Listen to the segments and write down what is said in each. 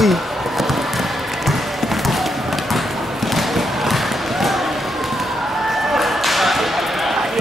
lead.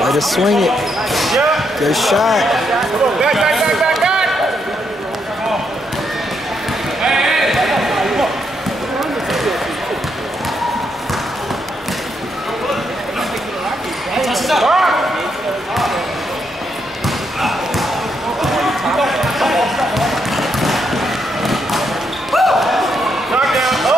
Way to swing it. Good shot. Back, back, back, back, back.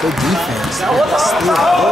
Good defense. Still, oh.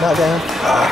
Not down. Uh,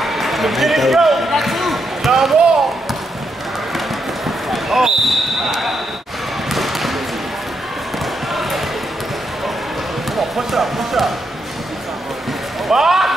Not wall. Oh. Come on, push up, push up. Box.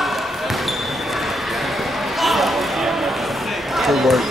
Good work.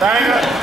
Time.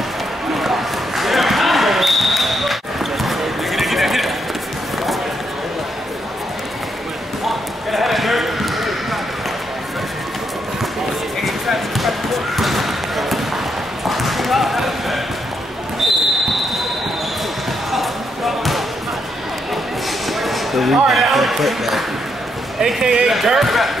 rebound and. AKA Dirk.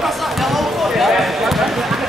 没事，两毛多点。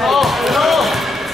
Oh, no.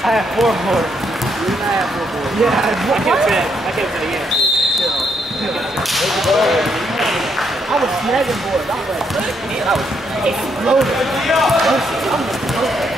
I have four more. You and I have four more. Yeah, I, I can't fit it. I can't fit it again. I was snagging boards. I was like, man, I was exploding. I was exploding.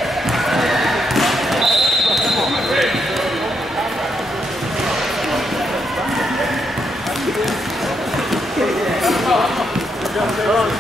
Oh,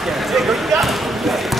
okay.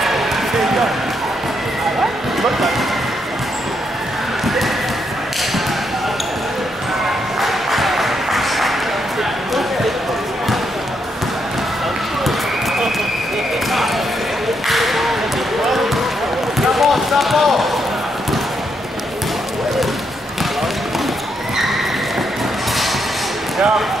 Good job.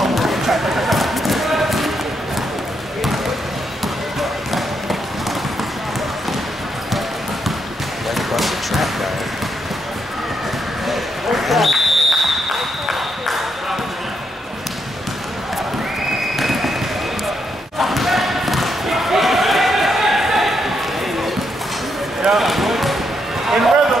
Yeah. In rhythm.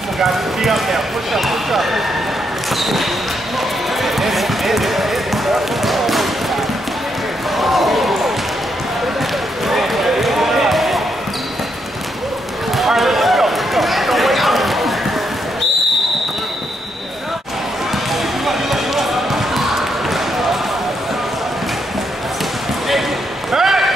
Come on, guys. Be up now. Push up, push up.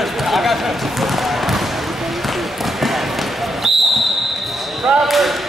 I got you. Robert.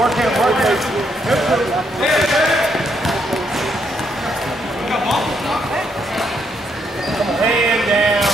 Yeah, work it, work it. Come on, hand down.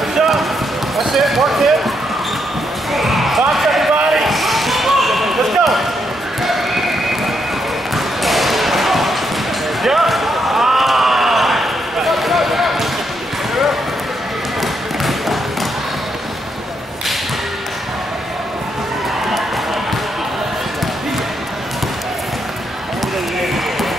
Good job. That's it, work it. Box everybody. Let's go. Yeah. Ah.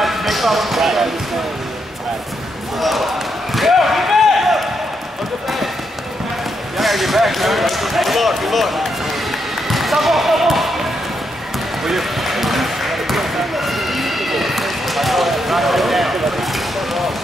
Back, big fella. Yeah, get back, man. Good luck, good luck. Stop off, stop off. Will you?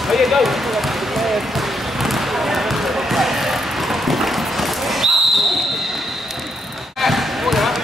Oh, yeah, go.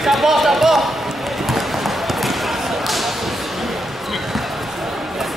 Stop off, stop off.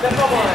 Step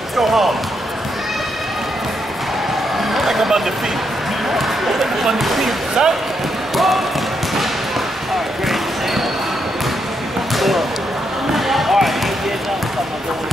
Let's go home. I think I'm undefeated. Undefeated, son. All right, ain't getting nothing. Something I'm doing.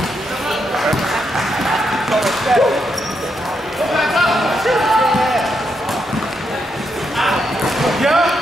Yeah?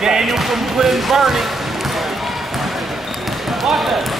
Daniel from Glen Burnie. Watch that.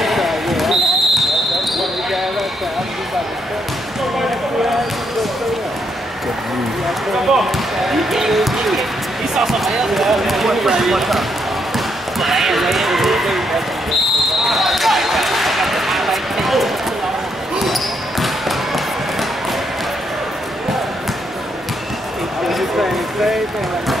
Somebody else.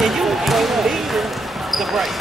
And you, you leading the break.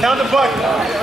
Count the bucket.